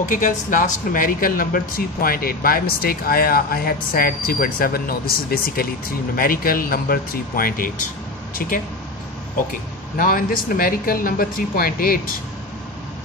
okay girls last numerical number 3.8 by mistake I uh, I had said 3.7 no this is basically 3 numerical number 3.8 okay okay. Now in this numerical number 3.8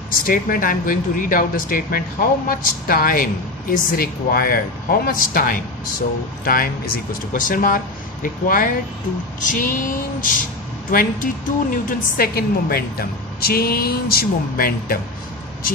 statement I'm going to read out the statement how much time is required? How much time? So time is equals to question mark. Required to change 22 newton second momentum. Change momentum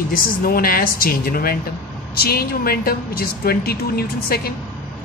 this is known as change in momentum. Change momentum which is 22 newton second.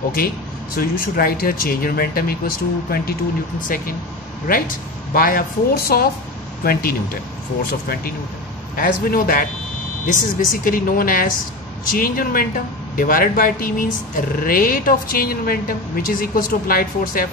Okay? So you should write here change in momentum equals to 22 newton second. Right? By a force of 20 newton. Force of 20 newton. As we know that this is basically known as change in momentum divided by t means rate of change in momentum which is equals to applied force f.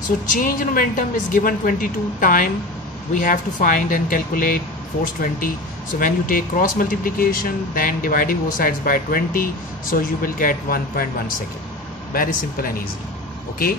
So change in momentum is given 22 time. We have to find and calculate force 20 so when you take cross multiplication then dividing both sides by 20 so you will get 1.1 second. Very simple and easy. Okay?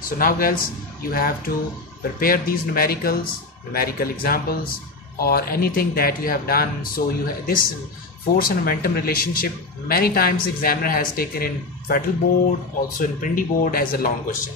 So now girls you have to prepare these numericals numerical examples or anything that you have done. So you this force and momentum relationship many times examiner has taken in federal board also in Pindi board as a long question.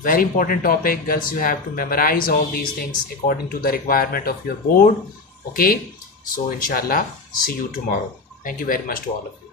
Very important topic girls you have to memorize all these things according to the requirement of your board okay? So inshallah see you tomorrow. Thank you very much to all of you